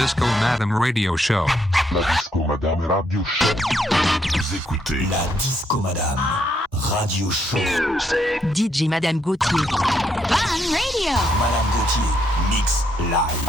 Disco Madame Radio Show. La Disco Madame Radio Show. Vous écoutez La Disco Madame Radio Show. DJ Madame Gauthier. Fun Radio. Madame Gauthier, mix live.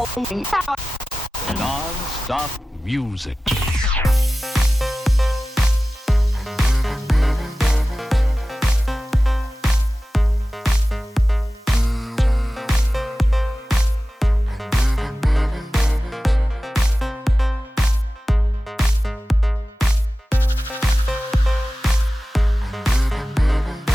Non-stop music.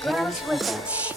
Grows with us.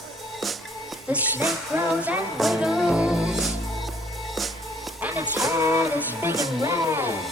The snake grows and wiggles, and its head is big and red.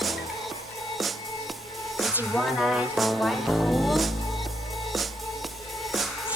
It's a one-eyed white hole,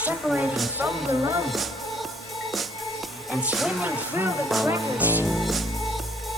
separating from the lump, and swimming through the crevice.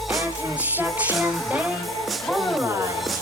And through suction they polarize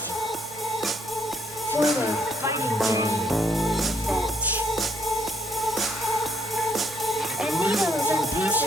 for the fighting game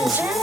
and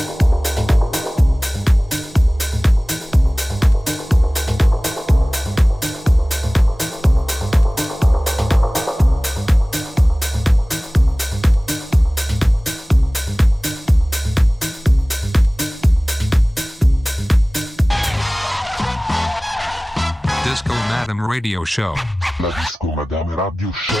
Radio Show. La Disco Madame Radio Show.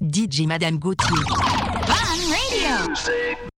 DJ Madame Gauthier. Fun Radio.